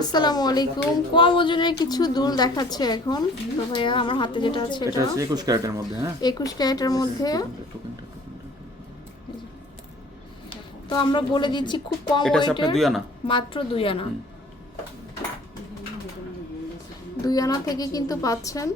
আসসালামু আলাইকুম। কম ওজনের কিছু দুল দেখাচ্ছে এখন। তো ভাইয়া আমার হাতে যেটা আছে এটা এটা। হচ্ছে একুশ ক্যারেটের মধ্যে হ্যাঁ? একুশ ক্যারেটের মধ্যে। তো আমরা বলে দিচ্ছি খুব কম এটা হচ্ছে আপনার ওয়েটের দুই আনা। মাত্র দুই আনা। দুই আনা থেকে কিন্তু পাচ্ছেন।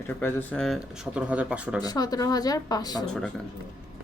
এটার প্রাইস হচ্ছে সতেরো হাজার পাঁচশো টাকা। সতেরো হাজার পাঁচশো টাকা।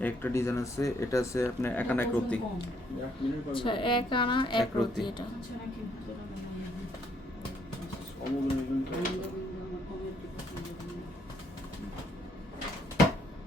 একটা ডিজাইন আছে এটা আছে আপনার একানা এক রতি। আচ্ছা এক আনা এক রতি। এটা।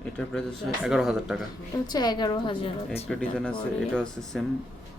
এটার প্রাইস হচ্ছে এগারো হাজার টাকা। এটা হচ্ছে এগারো হাজার। একটা ডিজাইন আছে এটা আছে সেম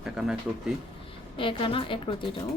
একানা এক রতি। এক আনা এক রতিটাও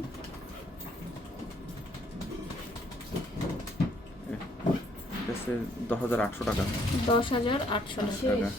এটা আছে দশ হাজার আটশো টাকা। দশ হাজার আটশো টাকা।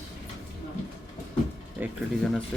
একটা ডিজাইন আছে।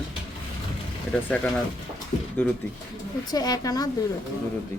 এটা আছে একানা দুরতি। হচ্ছে এক আনা দুরতি।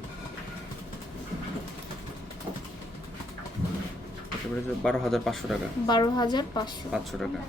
এটা প্রাইস বারো হাজার পাঁচশো টাকা। বারো হাজার পাঁচশো। পাঁচশো টাকা।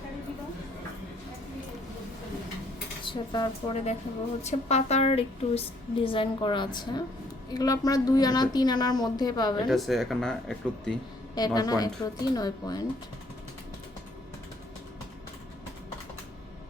আচ্ছা তারপরে দেখাবো হচ্ছে পাতার একটু ডিজাইন করা আছে। এগুলো আপনারা দুই আনা তিন আনার মধ্যে পাবেন। এটা আছে একানা এক এক আনা পয়েন্ট এক রতি নয় পয়েন্ট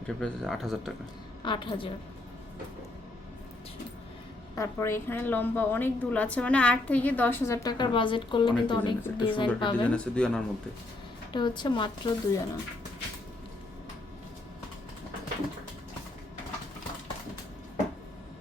এটা প্রাইস আছে আট হাজার টাকা। আট হাজার। আচ্ছা। তারপরে এখানে লম্বা অনেক দুল আছে মানে আট থেকে দশ হাজার টাকার বাজেট করলে কিন্তু অনেক ডিজাইন পাবেন। ডিজাইন আছে দুই আনার মধ্যে। এটা হচ্ছে মাত্র দুই আনা।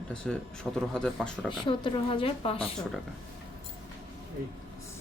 এটা আছে সতেরো হাজার পাঁচশো টাকা। সতেরো হাজার পাঁচশো। টাকা।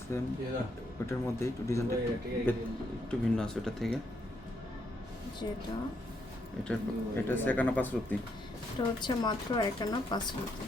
সেম ওটার মধ্যেই একটু ডিজাইনটা একটু ভিন্ন আছে ওটা থেকে। যেটা এটার এটা আছে একানা পাঁচ রত্তি এটা হচ্ছে মাত্র এক আনা পাঁচ রতি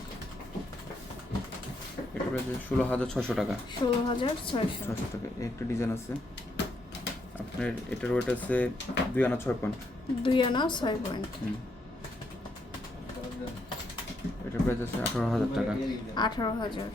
এটা হচ্ছে ষোলো হাজার ছশো টাকা। ষোলো হাজার ছয়শো। ছশো টাকা। একটা ডিজাইন আছে। আপনার এটার ওয়েট আছে দুই আনা ছয় পয়েন্ট দুই আনা ছয় পয়েন্ট এটার প্রাইস আছে আঠারো হাজার টাকা। আঠারো হাজার।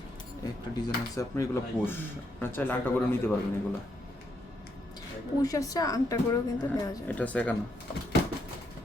একটা ডিজাইন আছে। আপনি এগুলো পুষ। আপনার চাইলে আটটা করে নিতে পারবেন এগুলো। পুষ আসছে আংটা করেও কিন্তু দেওয়া যায় এটা আছে একানা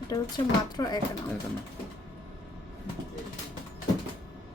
এটা হচ্ছে মাত্র এক আনা একানা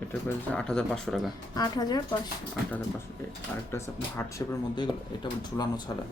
এটার প্রাইস আট হাজার পাঁচশো টাকা। আট হাজার পাঁচশো। আট হাজার পাঁচশো। আরেকটা আছে আপনার হার্ট শেপের মধ্যে এটা ঝুলানো ছাড়া।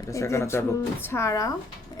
এটা একানা চার রত্তি ছাড়া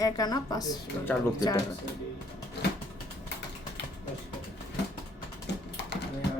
এক আনা পাঁচ চার রত্তি চার এটা।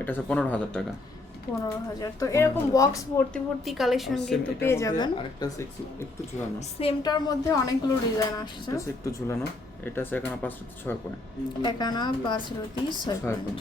এটা আছে পনেরো হাজার টাকা। পনেরো হাজার। তো এরকম বক্স ভর্তি ভর্তি কালেকশন কিন্তু পেয়ে যাবেন। আরেকটা একটু একটু ঝুলানো। সেমটার মধ্যে অনেকগুলো ডিজাইন আসছে। একটু ঝুলানো। এটা আছে একানা পাঁচ রত্তি ছয় পয়েন্ট এক আনা পাঁচ রতি ছয় পয়েন্ট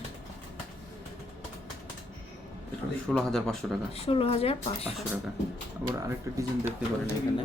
ষোলো হাজার পাঁচশো টাকা। ষোলো হাজার পাঁচশো। পাঁচশো টাকা। আবার আরেকটা ডিজাইন দেখতে পারেন এখানে।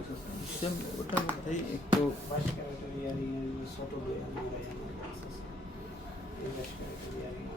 সেম ওটার মধ্যেই একটু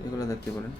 এগুলো দেখতে পারেন।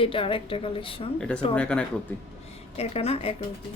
এটা আরেকটা কালেকশন এটা আপনার একানা এক রত্তি এক আনা এক রতি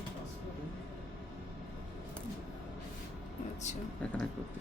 আচ্ছা। একানা এক রত্তি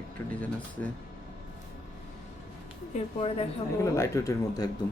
একটা ডিজাইন আছে। এরপরে দেখাবো এগুলো লাইট ওয়েটের মধ্যে একদম।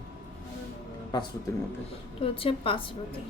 পাঁচ রত্তির মধ্যে। তো হচ্ছে পাঁচ রতি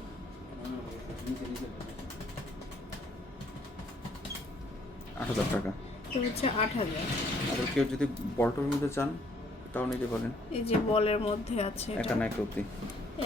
আট হাজার টাকা। তো হচ্ছে আট হাজার। আবার কেউ যদি বল্টর মধ্যে চান তাও নিতে পারেন এই যে বলের মধ্যে আছে এটা। না একরতি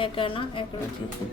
এটা না আনা এক এক রতি রত্তি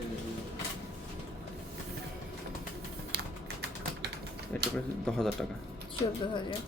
এটা প্রাইস দশ হাজার টাকা। চোদ্দ হাজার।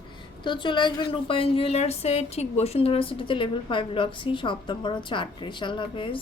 তো চলে আসবেন রূপায়ণ জুয়েলার্সে। ঠিক বসুন্ধরা সিটিতে level five block C shop number হচ্ছে আটত্রিশ আল্লাহ হাফেজ।